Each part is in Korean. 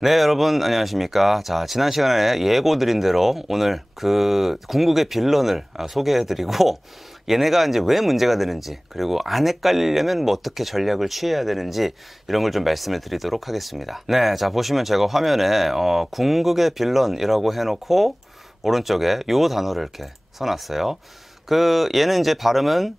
네, 여러분 안녕하십니까? 자, 지난 시간에 예고 드린 대로 오늘 그 궁극의 빌런을 아, 소개해 드리고 얘네가 이제 왜 문제가 되는지 그리고 안 헷갈리려면 뭐 어떻게 전략을 취해야 되는지 이런 걸 좀 말씀을 드리도록 하겠습니다. 네, 자 보시면 제가 화면에 어, 궁극의 빌런이라고 해놓고 오른쪽에 요 단어를 이렇게 써놨어요. 그 얘는 이제 발음은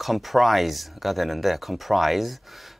comprise가 되는데 comprise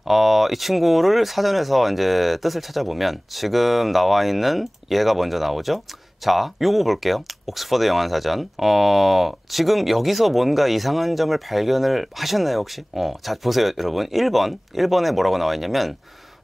어, 이 친구를 사전에서 이제 뜻을 찾아보면 지금 나와 있는 얘가 먼저 나오죠. 자, 요거 볼게요. 옥스퍼드 영안사전. 어, 지금 여기서 뭔가 이상한 점을 발견을 하셨나요, 혹시? 어, 자, 보세요, 여러분. 1번. 1번에 뭐라고 나와 있냐면,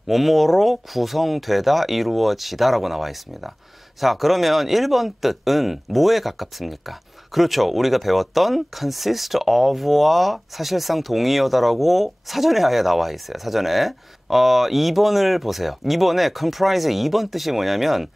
뭐뭐로 구성되다, 이루어지다라고 나와 있습니다. 자, 그러면 1번 뜻은 뭐에 가깝습니까? 그렇죠. 우리가 배웠던 consist of와 사실상 동의어다라고 사전에 아예 나와 있어요. 사전에. 어, 2번을 보세요. 2번에 comprise 2번 뜻이 뭐냐면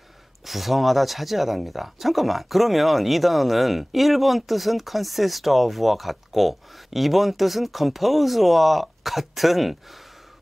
구성하다, 차지하다입니다. 잠깐만. 그러면 이 단어는 1번 뜻은 consist of와 같고 2번 뜻은 compose와 같은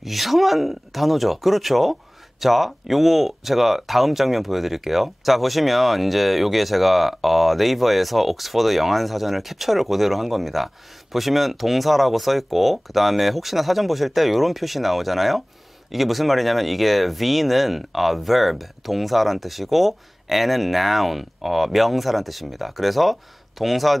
이상한 단어죠. 그렇죠? 자, 요거 제가 다음 장면 보여드릴게요. 자, 보시면 이제 요게 제가 어, 네이버에서 옥스퍼드 영안 사전을 캡처를 그대로 한 겁니다. 보시면 동사라고 써 있고 그 다음에 혹시나 사전 보실 때 요런 표시 나오잖아요. 이게 무슨 말이냐면 이게 V는 어, verb 동사란 뜻이고 N은 noun 어, 명사란 뜻입니다. 그래서 동사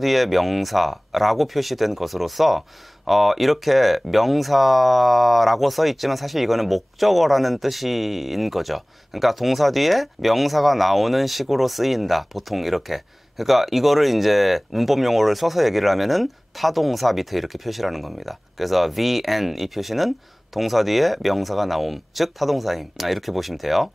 뒤에 명사라고 표시된 것으로서 어, 이렇게 명사라고 써 있지만 사실 이거는 목적어라는 뜻인 거죠. 그러니까 동사 뒤에 명사가 나오는 식으로 쓰인다. 보통 이렇게. 그러니까 이거를 이제 문법 용어를 써서 얘기를 하면은 타동사 밑에 이렇게 표시라는 겁니다. 그래서 VN 이 표시는 동사 뒤에 명사가 나옴, 즉 타동사임. 아, 이렇게 보시면 돼요.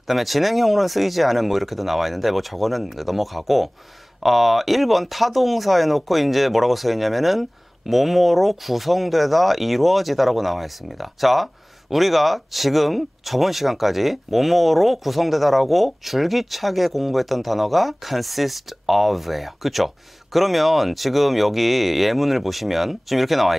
그다음에 진행형으로는 쓰이지 않은 뭐 이렇게도 나와 있는데 뭐 저거는 넘어가고 어, 1번 타동사 해놓고 이제 뭐라고 써 있냐면은 뭐뭐로 구성되다 이루어지다라고 나와 있습니다. 자, 우리가 지금 저번 시간까지 뭐뭐로 구성되다라고 줄기차게 공부했던 단어가 consist of예요. 그쵸? 그러면 지금 여기 예문을 보시면 지금 이렇게 나와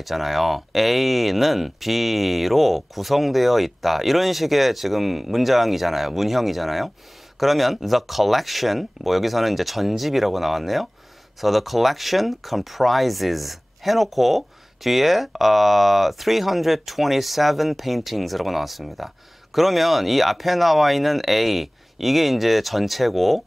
있잖아요. A는 B로 구성되어 있다. 이런 식의 지금 문장이잖아요. 문형이잖아요. 그러면 the collection 뭐 여기서는 이제 전집이라고 나왔네요. So the collection comprises 해놓고 뒤에 어, 327 paintings라고 나왔습니다. 그러면 이 앞에 나와 있는 A 이게 이제 전체고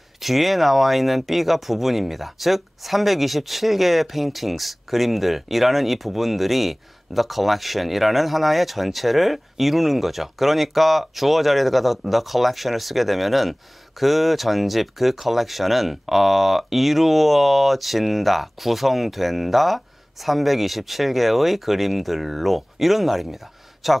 뒤에 나와 있는 B가 부분입니다. 즉 327개의 paintings 그림들이라는 이 부분들이 the collection이라는 하나의 전체를 이루는 거죠. 그러니까 주어 자리에다가 the collection을 쓰게 되면은 그 전집, 그 collection은 어, 이루어진다, 구성된다, 327개의 그림들로 이런 말입니다. 자,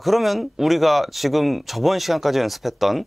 그러면 우리가 지금 저번 시간까지 연습했던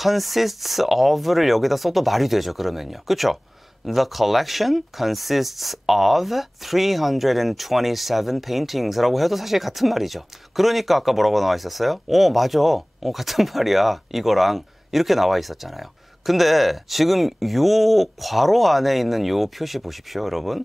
consists of를 여기다 써도 말이 되죠. 그러면요. 그렇죠? The collection consists of 327 paintings라고 해도 사실 같은 말이죠. 그러니까 아까 뭐라고 나와 있었어요? 어, 맞아. 어, 같은 말이야. 이거랑 이렇게 나와 있었잖아요. 근데 지금 요 괄호 안에 있는 요 표시 보십시오, 여러분.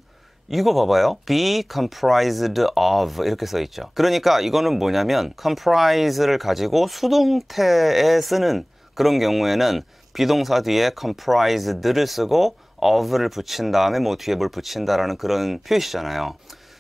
이거 봐봐요. be comprised of 이렇게 써 있죠. 그러니까 이거는 뭐냐면 comprise를 가지고 수동태에 쓰는 그런 경우에는 비동사 뒤에 comprised를 쓰고 of를 붙인 다음에 뭐 뒤에 뭘 붙인다라는 그런 표시잖아요.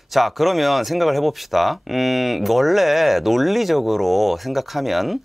자, 그러면 생각을 해봅시다. 음, 원래 논리적으로 생각하면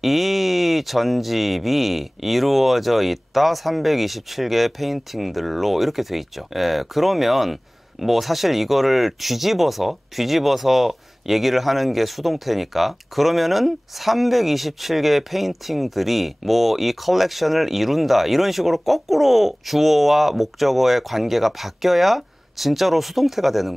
이 전집이 이루어져 있다 327개의 painting들로 이렇게 돼 있죠. 예, 그러면 뭐 사실 이거를 뒤집어서 뒤집어서 얘기를 하는 게 수동태니까 그러면은 327개의 페인팅들이 뭐 이 컬렉션을 이룬다 이런 식으로 거꾸로 주어와 목적어의 관계가 바뀌어야 진짜로 수동태가 되는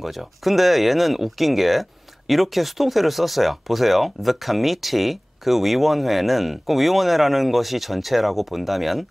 거죠. 근데 얘는 웃긴 게 이렇게 수동태를 썼어요. 보세요. The committee 그 위원회는 그 위원회라는 것이 전체라고 본다면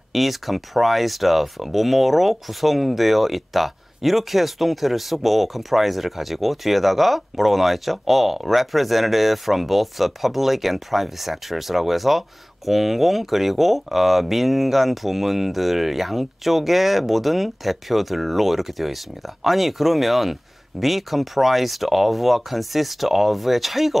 is comprised of 뭐뭐로 구성되어 있다. 이렇게 수동태를 쓰고 comprise를 가지고 뒤에다가 뭐라고 나와 있죠? 어, representative from both the public and private sectors라고 해서 공공 그리고 어, 민간 부문들 양쪽의 모든 대표들로 이렇게 되어 있습니다. 아니 그러면 be comprised of와 consist of의 차이가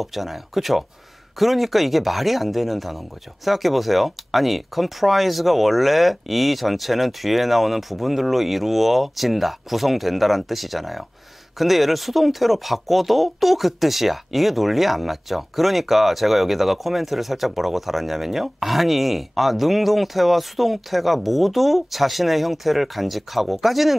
없잖아요. 그렇죠? 그러니까 이게 말이 안 되는 단어인 거죠. 생각해 보세요. 아니, comprise가 원래 이 전체는 뒤에 나오는 부분들로 이루어진다, 구성된다란 뜻이잖아요. 근데 얘를 수동태로 바꿔도 또 그 뜻이야. 이게 논리에 안 맞죠. 그러니까 제가 여기다가 코멘트를 살짝 뭐라고 달았냐면요. 아니, 아, 능동태와 수동태가 모두 자신의 형태를 간직하고 까지는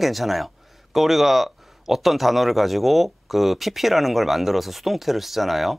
괜찮아요. 그러니까 우리가 어떤 단어를 가지고 그 PP라는 걸 만들어서 수동태를 쓰잖아요.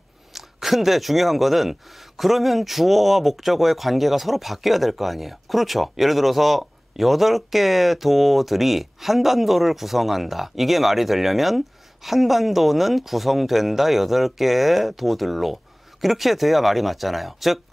근데 중요한 거는 그러면 주어와 목적어의 관계가 서로 바뀌어야 될 거 아니에요. 그렇죠. 예를 들어서 여덟 개의 도들이 한반도를 구성한다. 이게 말이 되려면 한반도는 구성된다. 여덟 개의 도들로. 그렇게 돼야 말이 맞잖아요. 즉,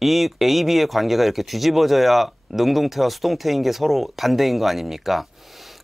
이 A, B의 관계가 이렇게 뒤집어져야 능동태와 수동태인 게 서로 반대인 거 아닙니까?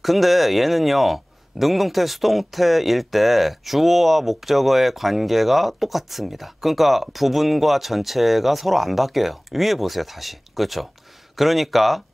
근데 얘는요, 능동태, 수동태일 때 주어와 목적어의 관계가 똑같습니다. 그러니까 부분과 전체가 서로 안 바뀌어요. 위에 보세요, 다시. 그렇죠? 그러니까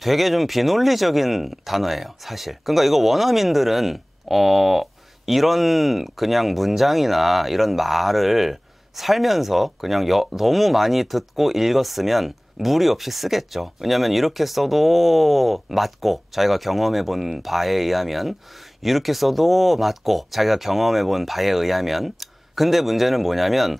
되게 좀 비논리적인 단어예요, 사실. 그러니까 이거 원어민들은 어 이런 그냥 문장이나 이런 말을 살면서 그냥 여, 너무 많이 듣고 읽었으면 무리 없이 쓰겠죠. 왜냐하면 이렇게 써도 맞고 자기가 경험해 본 바에 의하면 이렇게 써도 맞고 자기가 경험해 본 바에 의하면 근데 문제는 뭐냐면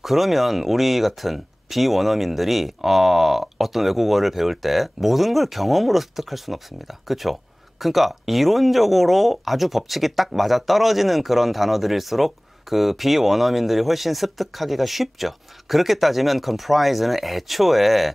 그러면 우리 같은 비원어민들이 어, 어떤 외국어를 배울 때 모든 걸 경험으로 습득할 수는 없습니다. 그렇죠? 그러니까 이론적으로 아주 법칙이 딱 맞아 떨어지는 그런 단어들일수록 그 비원어민들이 훨씬 습득하기가 쉽죠. 그렇게 따지면 comprise는 애초에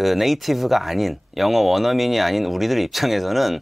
그 네이티브가 아닌 영어 원어민이 아닌 우리들 입장에서는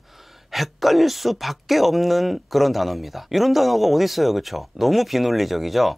헷갈릴 수밖에 없는 그런 단어입니다. 이런 단어가 어디 있어요, 그렇죠? 너무 비논리적이죠.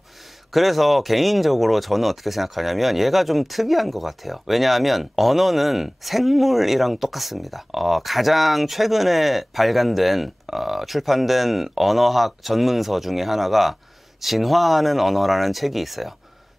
그래서 개인적으로 저는 어떻게 생각하냐면 얘가 좀 특이한 것 같아요. 왜냐하면 언어는 생물이랑 똑같습니다. 어, 가장 최근에 발간된 어, 출판된 언어학 전문서 중에 하나가 진화하는 언어라는 책이 있어요.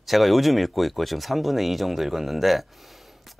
제가 요즘 읽고 있고 지금 3분의 2 정도 읽었는데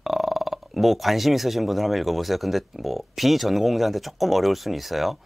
어, 뭐 관심 있으신 분들 한번 읽어보세요. 근데 뭐 비전공자한테 조금 어려울 수는 있어요.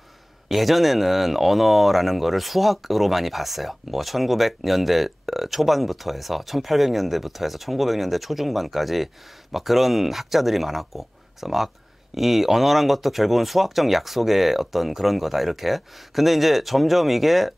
예전에는 언어라는 거를 수학으로 많이 봤어요. 뭐 1900년대 어, 초반부터 해서 1800년대부터 해서 1900년대 초중반까지 막 그런 학자들이 많았고 그래서 막 이 언어란 것도 결국은 수학적 약속의 어떤 그런 거다 이렇게. 근데 이제 점점 이게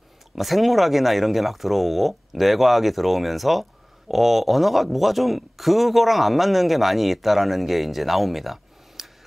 생물학이나 이런 게 막 들어오고 뇌과학이 들어오면서 어, 언어가 뭐가 좀 그거랑 안 맞는 게 많이 있다라는 게 이제 나옵니다.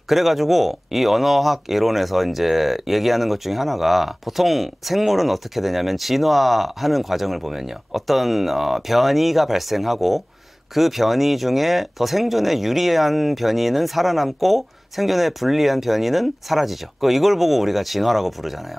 그래가지고 이 언어학 이론에서 이제 얘기하는 것 중에 하나가 보통 생물은 어떻게 되냐면 진화하는 과정을 보면요. 어떤 어, 변이가 발생하고 그 변이 중에 더 생존에 유리한 변이는 살아남고 생존에 불리한 변이는 사라지죠. 그 이걸 보고 우리가 진화라고 부르잖아요.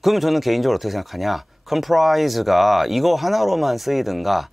그러면 저는 개인적으로 어떻게 생각하냐? comprise가 이거 하나로만 쓰이든가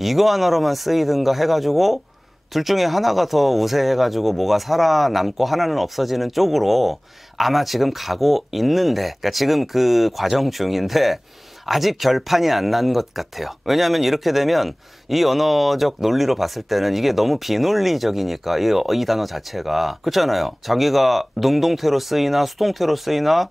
이거 하나로만 쓰이든가 해가지고 둘 중에 하나가 더 우세해가지고 뭐가 살아남고 하나는 없어지는 쪽으로 아마 지금 가고 있는데, 그러니까 지금 그 과정 중인데, 아직 결판이 안 난 것 같아요. 왜냐하면 이렇게 되면 이 언어적 논리로 봤을 때는 이게 너무 비논리적이니까 이, 이 단어 자체가 그렇잖아요. 자기가 능동태로 쓰이나 수동태로 쓰이나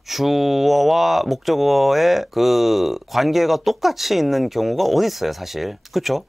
주어와 목적어의 그 관계가 똑같이 있는 경우가 어디 있어요, 사실. 그렇죠?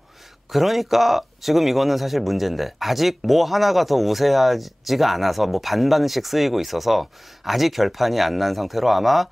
그러니까 지금 이거는 사실 문제인데 아직 뭐 하나가 더 우세하지가 않아서 뭐 반반씩 쓰이고 있어서 아직 결판이 안 난 상태로 아마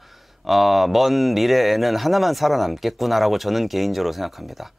어, 먼 미래에는 하나만 살아남겠구나라고 저는 개인적으로 생각합니다.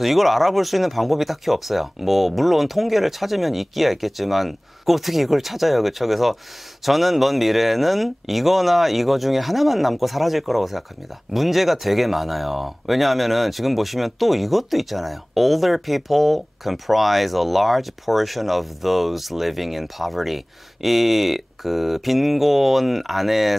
그래서 이걸 알아볼 수 있는 방법이 딱히 없어요. 뭐 물론 통계를 찾으면 있기야 있겠지만 그 어떻게 이걸 찾아요, 그렇죠? 그래서 저는 먼 미래에는 이거나 이거 중에 하나만 남고 사라질 거라고 생각합니다. 문제가 되게 많아요. 왜냐하면은 지금 보시면 또 이것도 있잖아요. Older people comprise a large portion of those living in poverty. 이 그 빈곤 안에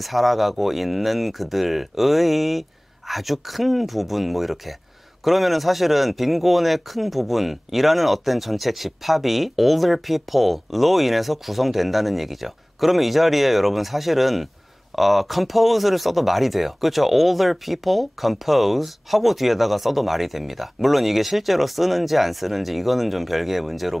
살아가고 있는 그들의 아주 큰 부분 뭐 이렇게 그러면은 사실은 빈곤의 큰 부분 이라는 어떤 전체 집합이 older people로 인해서 구성된다는 얘기죠. 그러면 이 자리에 여러분 사실은 어, compose를 써도 말이 돼요. 그렇죠. older people compose 하고 뒤에다가 써도 말이 됩니다. 물론 이게 실제로 쓰는지 안 쓰는지 이거는 좀 별개의 문제로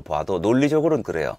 봐도 논리적으로는 그래요.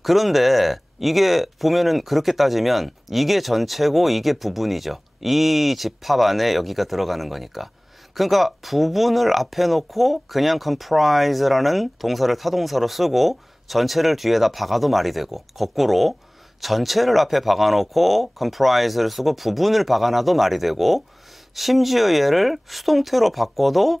그런데 이게 보면은 그렇게 따지면 이게 전체고 이게 부분이죠. 이 집합 안에 여기가 들어가는 거니까. 그러니까 부분을 앞에 놓고 그냥 comprise라는 동사를 타동사로 쓰고 전체를 뒤에다 박아도 말이 되고 거꾸로 전체를 앞에 박아놓고 comprise를 쓰고 부분을 박아놔도 말이 되고 심지어 얘를 수동태로 바꿔도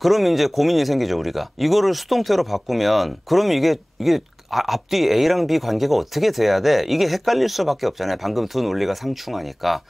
그럼 이제 고민이 생기죠 우리가 이거를 수동태로 바꾸면 그럼 이게 이게 아, 앞뒤 A랑 B 관계가 어떻게 돼야 돼? 이게 헷갈릴 수밖에 없잖아요. 방금 두 논리가 상충하니까.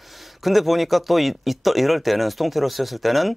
근데 보니까 또 이, 이럴 때는 수동태로 쓰였을 때는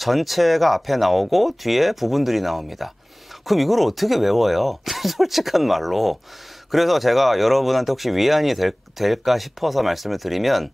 전체가 앞에 나오고 뒤에 부분들이 나옵니다. 그럼 이걸 어떻게 외워요? 솔직한 말로. 그래서 제가 여러분한테 혹시 위안이 될, 될까 싶어서 말씀을 드리면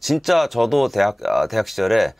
진짜 저도 대학, 아, 대학 시절에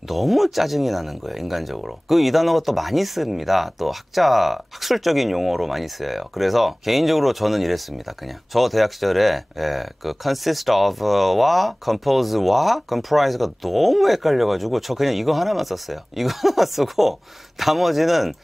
너무 짜증이 나는 거예요, 인간적으로. 그 이 단어가 또 많이 씁니다. 또 학자, 학술적인 용어로 많이 쓰여요. 그래서 개인적으로 저는 이랬습니다, 그냥. 저 대학 시절에, 예, 그 consist of와 compose와 comprise가 너무 헷갈려 가지고 저 그냥 이거 하나만 썼어요. 이거 하나만 쓰고 나머지는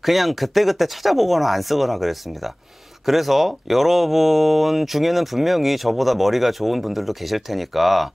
그냥 그때그때 찾아보거나 안 쓰거나 그랬습니다. 그래서 여러분 중에는 분명히 저보다 머리가 좋은 분들도 계실 테니까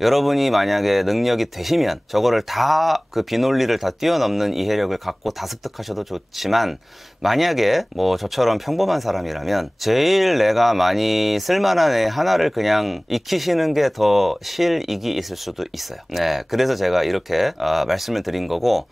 여러분이 만약에 능력이 되시면 저거를 다 그 비논리를 다 뛰어넘는 이해력을 갖고 다 습득하셔도 좋지만 만약에 뭐 저처럼 평범한 사람이라면 제일 내가 많이 쓸만한 애 하나를 그냥 익히시는 게 더 실익이 있을 수도 있어요. 네. 그래서 제가 이렇게 어, 말씀을 드린 거고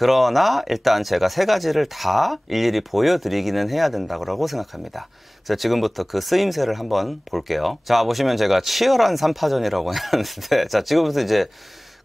그러나 일단 제가 세 가지를 다 일일이 보여드리기는 해야 된다고 생각합니다. 그래서 지금부터 그 쓰임새를 한번 볼게요. 자, 보시면 제가 치열한 3파전이라고 해놨는데, 자, 지금부터 이제,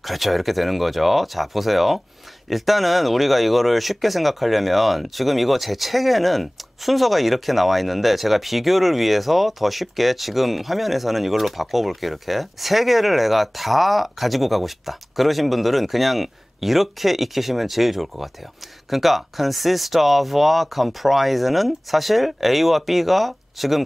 그렇죠. 이렇게 되는 거죠. 자, 보세요. 일단은 우리가 이거를 쉽게 생각하려면 지금 이거 제 책에는 순서가 이렇게 나와 있는데 제가 비교를 위해서 더 쉽게 지금 화면에서는 이걸로 바꿔볼게요. 이렇게. 세 개를 내가 다 가지고 가고 싶다. 그러신 분들은 그냥 이렇게 익히시면 제일 좋을 것 같아요. 그러니까 consist of와 comprise는 사실 A와 B가 지금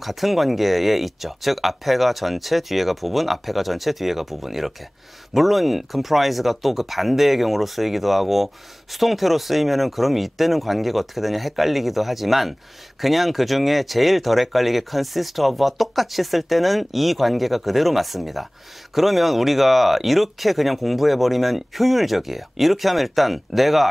같은 관계에 있죠. 즉 앞에가 전체, 뒤에가 부분, 앞에가 전체, 뒤에가 부분 이렇게. 물론 comprise가 또 그 반대의 경우로 쓰이기도 하고 수동태로 쓰이면은 그럼 이때는 관계가 어떻게 되냐 헷갈리기도 하지만 그냥 그 중에 제일 덜 헷갈리게 consist of와 똑같이 쓸 때는 이 관계가 그대로 맞습니다. 그러면 우리가 이렇게 그냥 공부해 버리면 효율적이에요. 이렇게 하면 일단 내가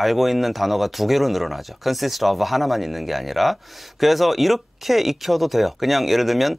알고 있는 단어가 두 개로 늘어나죠. consist of 하나만 있는 게 아니라 그래서 이렇게 익혀도 돼요. 그냥 예를 들면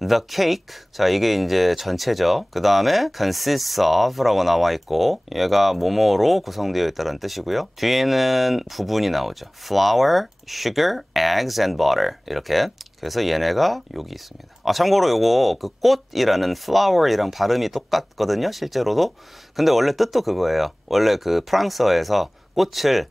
the cake. 자, 이게 이제 전체죠. 그 다음에 consists of라고 나와 있고, 얘가 뭐뭐로 구성되어 있다는 뜻이고요. 뒤에는 부분이 나오죠. flour, sugar, eggs and butter. 이렇게. 그래서 얘네가 여기 있습니다. 아, 참고로 요거 그 꽃이라는 flower이랑 발음이 똑같거든요. 실제로도. 근데 원래 뜻도 그거예요. 원래 그 프랑스어에서 꽃을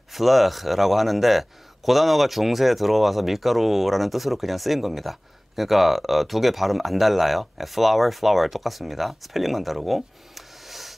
fleur라고 하는데 그 단어가 중세에 들어와서 밀가루라는 뜻으로 그냥 쓰인 겁니다. 그러니까 어, 두개 발음 안 달라요. flower, flower 똑같습니다. 스펠링만 다르고.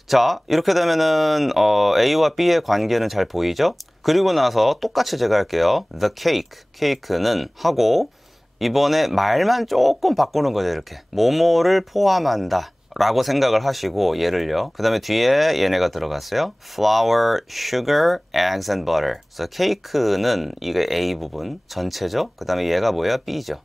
자, 이렇게 되면은 어, A와 B의 관계는 잘 보이죠? 그리고 나서 똑같이 제가 할게요. The cake, 케이크는 하고 이번에 말만 조금 바꾸는 거죠, 이렇게. 모모를 포함한다. 라고 생각을 하시고 얘를요 그 다음에 뒤에 얘네가 들어갔어요 flour, sugar, eggs and butter 그래서 케이크는 이게 A 부분 전체죠 그 다음에 얘가 뭐예요? B죠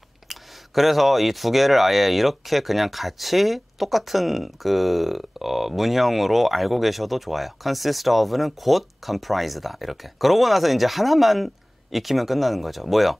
그래서 이 두 개를 아예 이렇게 그냥 같이 똑같은 그 어, 문형으로 알고 계셔도 좋아요. consist of는 곧 comprise다 이렇게. 그러고 나서 이제 하나만 익히면 끝나는 거죠. 뭐요?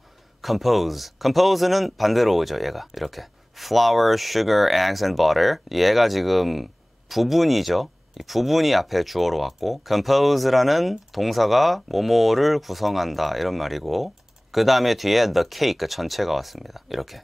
compose. compose는 반대로 오죠. 얘가 이렇게. Flour, sugar, eggs and butter. 얘가 지금 부분이죠. 이 부분이 앞에 주어로 왔고 compose라는 동사가 뭐뭐를 구성한다 이런 말이고 그 다음에 뒤에 the cake 전체가 왔습니다. 이렇게.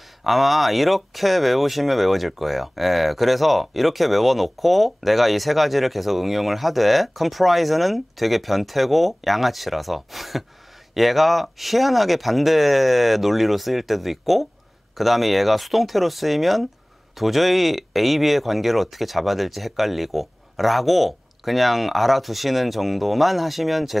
아마 이렇게 외우시면 외워질 거예요. 예, 그래서 이렇게 외워놓고 내가 이 세 가지를 계속 응용을 하되 comprise는 되게 변태고 양아치라서 얘가 희한하게 반대 논리로 쓰일 때도 있고 그 다음에 얘가 수동태로 쓰이면 도저히 A, B의 관계를 어떻게 잡아야 될지 헷갈리고 라고 그냥 알아두시는 정도만 하시면 제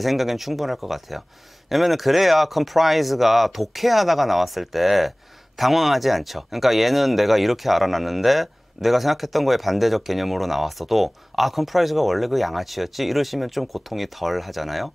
생각엔 충분할 것 같아요. 왜냐면 그래야 comprise가 독해하다가 나왔을 때 당황하지 않죠. 그러니까 얘는 내가 이렇게 알아놨는데 내가 생각했던 거에 반대적 개념으로 나왔어도 아 comprise가 원래 그 양아치였지 이러시면 좀 고통이 덜 하잖아요.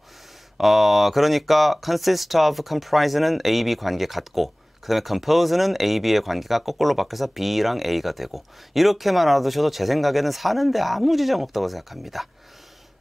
어 그러니까 consist of comprise는 A, B 관계 같고 그 다음에 compose는 A, B의 관계가 거꾸로 바뀌어서 B랑 A가 되고 이렇게만 알아두셔도 제 생각에는 사는데 아무 지장 없다고 생각합니다.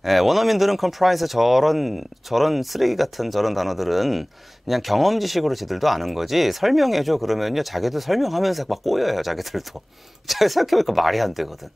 예, 원어민들은 comprise 저런 저런 쓰레기 같은 저런 단어들은 그냥 경험 지식으로 지들도 아는 거지 설명해 줘 그러면요. 자기도 설명하면서 막 꼬여요 자기들도. 자기 생각해보니까 말이 안 되거든.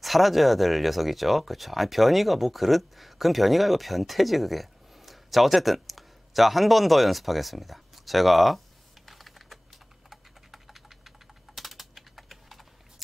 사라져야 될 녀석이죠. 그렇죠. 아니 변이가 뭐 그릇? 그건 변이가 아니고 변태지 그게. 자 어쨌든. 자 한 번 더 연습하겠습니다. 제가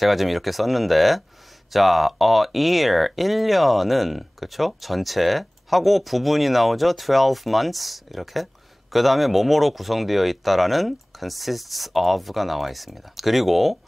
제가 지금 이렇게 썼는데 자, 어, year 1년은 그렇죠? 전체 하고 부분이 나오죠. 12 months 이렇게. 그 다음에 뭐뭐로 구성되어 있다라는 consists of가 나와 있습니다. 그리고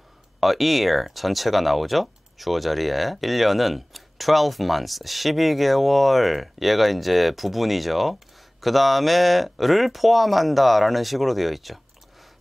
어, year 전체가 나오죠. 주어 자리에 1년은 12 months 12개월 얘가 이제 부분이죠. 그 다음에 를 포함한다 라는 식으로 되어 있죠.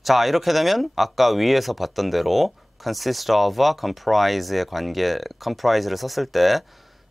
자, 이렇게 되면 아까 위에서 봤던 대로 consist of와 comprise의 관계, comprise를 썼을 때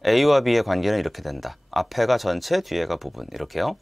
A와 B의 관계는 이렇게 된다. 앞에가 전체, 뒤에가 부분 이렇게요.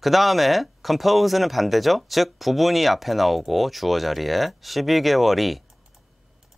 그 다음에 compose는 반대죠. 즉 부분이 앞에 나오고 주어 자리에 12개월이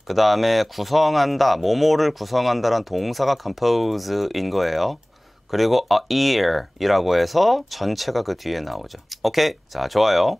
그 다음에 구성한다, 모모를 구성한다란 동사가 compose인 거예요. 그리고 a year이라고 해서 전체가 그 뒤에 나오죠. 오케이, 자 좋아요.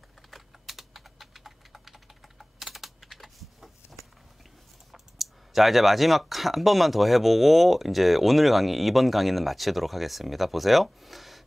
자, 이제 마지막 한 번만 더 해보고, 이제 오늘 강의, 이번 강의는 마치도록 하겠습니다. 보세요.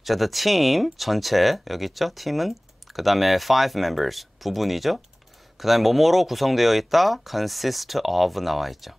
자, the team, 전체, 여기 있죠? 팀은. 그 다음에 five members, 부분이죠? 그 다음에 뭐뭐로 구성되어 있다? consist of 나와 있죠.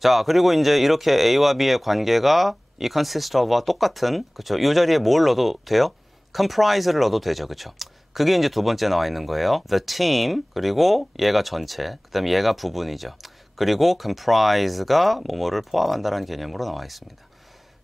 자, 그리고 이제 이렇게 A와 B의 관계가 이 consist of와 똑같은, 그쵸? 이 자리에 뭘 넣어도 돼요? comprise를 넣어도 되죠. 그쵸? 그게 이제 두 번째 나와 있는 거예요. the team, 그리고 얘가 전체, 그 다음에 얘가 부분이죠. 그리고 comprise가 뭐뭐를 포함한다는 개념으로 나와 있습니다.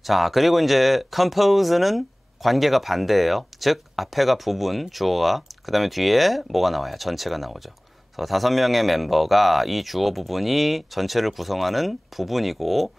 자, 그리고 이제 compose는 관계가 반대예요. 즉 앞에가 부분, 주어가 그 다음에 뒤에 뭐가 나와요? 전체가 나오죠. 그래서 다섯 명의 멤버가 이 주어 부분이 전체를 구성하는 부분이고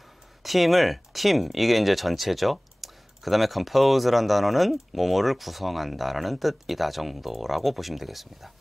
팀을 팀 이게 이제 전체죠. 그 다음에 compose란 단어는 뭐뭐를 구성한다라는 뜻이다 정도라고 보시면 되겠습니다.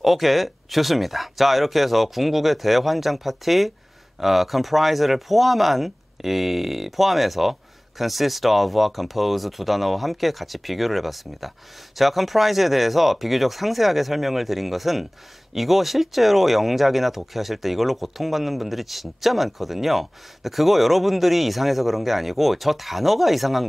오케이 좋습니다 자 이렇게 해서 궁극의 대환장 파티 어, comprise를 포함한 이 포함해서 consist of와 compose 두 단어와 함께 같이 비교를 해봤습니다. 제가 comprise에 대해서 비교적 상세하게 설명을 드린 것은 이거 실제로 영작이나 독해하실 때 이걸로 고통받는 분들이 진짜 많거든요. 근데 그거 여러분들이 이상해서 그런 게 아니고 저 단어가 이상한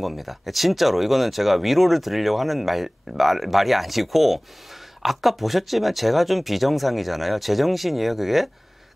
겁니다. 진짜로 이거는 제가 위로를 드리려고 하는 말, 말 말이 아니고 아까 보셨지만 제가 좀 비정상이잖아요. 제정신이에요, 그게.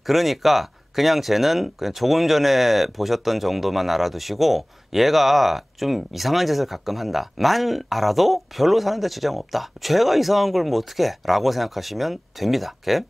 그러니까 그냥 쟤는 그냥 조금 전에 보셨던 정도만 알아두시고 얘가 좀 이상한 짓을 가끔 한다. 만 알아도 별로 사는데 지장 없다. 죄가 이상한 걸 뭐 어떻게 라고 생각하시면 됩니다. 오케이?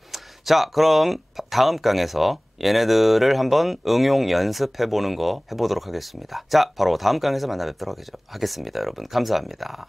자, 그럼 다음 강에서 얘네들을 한번 응용 연습해 보는 거 해보도록 하겠습니다. 자, 바로 다음 강에서 만나 뵙도록 하겠습니다. 여러분, 감사합니다.